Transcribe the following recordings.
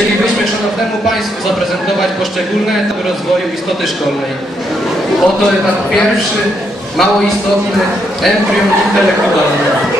Chcielibyśmy Szanownemu Państwu zaprezentować poszczególne etapy rozwoju istoty szkolnej. Oto etap pierwszy, mało istotny, embrion intelektualny.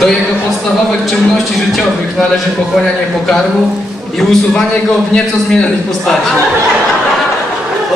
Do jego podstawowych czynności życiowych należy pochłanianie pokarmu i usuwanie go w nieco zmienionej postaci.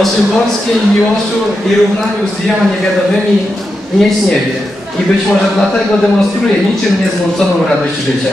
O Szymborskiej, Miłoszu i równaniu z dwiema niewiadomymi nic nie wie. I być może dlatego demonstruje niczym niezmąconą radość życia.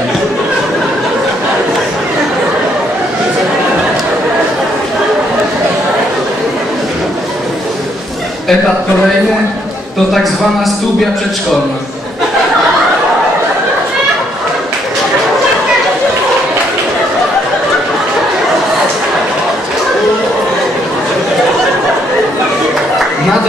Etap kolejny to tak zwana stubia przedszkolna.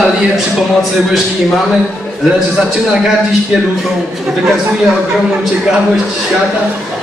Nadal je przy pomocy łyżki i mamy, lecz zaczyna gardzić pieluchą, wykazuje ogromną ciekawość świata,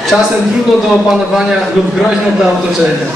czasem trudno do opanowania lub groźną dla otoczenia.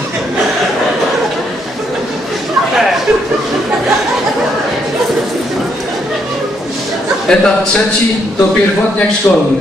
Etap trzeci to pierwotniak szkolny.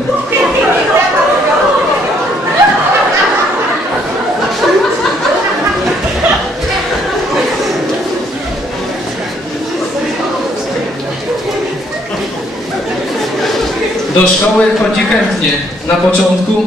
Do szkoły chodzi chętnie. Na początku,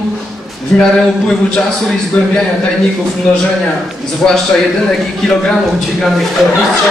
w miarę upływu czasu i zgłębiania tajników mnożenia, zwłaszcza jedynek i kilogramów dźwiganych w tornistrze,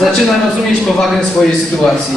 zaczyna rozumieć powagę swojej sytuacji.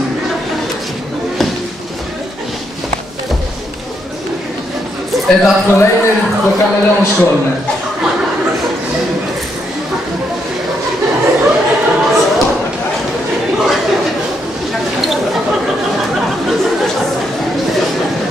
Etap kolejny to kameleon szkolny.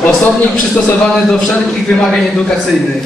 Osobnik przystosowany do wszelkich wymagań edukacyjnych.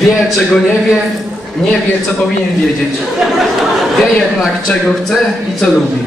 Wie, czego nie wie, nie wie, co powinien wiedzieć. Wie jednak, czego chce i co lubi.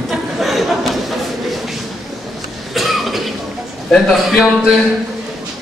Etap piąty.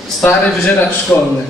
Stary wyżeracz szkolny.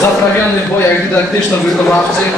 Zaprawiony w bojach dydaktyczno-wychowawczych.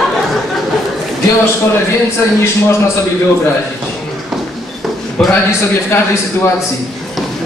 Wie o szkole więcej niż można sobie wyobrazić. Poradzi sobie w każdej sytuacji.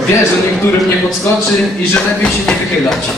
Wie, że niektórym nie podskoczy i że lepiej się nie wychylać.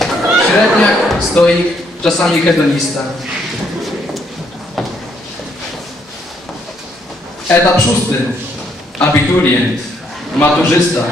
Średniak, stoik, czasami hedonista. Etap szósty. Abiturient, maturzysta.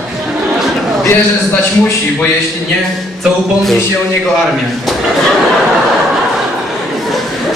Wie, że zdać musi, bo jeśli nie, to upomni się o niego armia.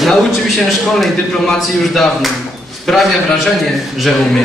Nauczył się szkolnej dyplomacji już dawno. Sprawia wrażenie, że umie.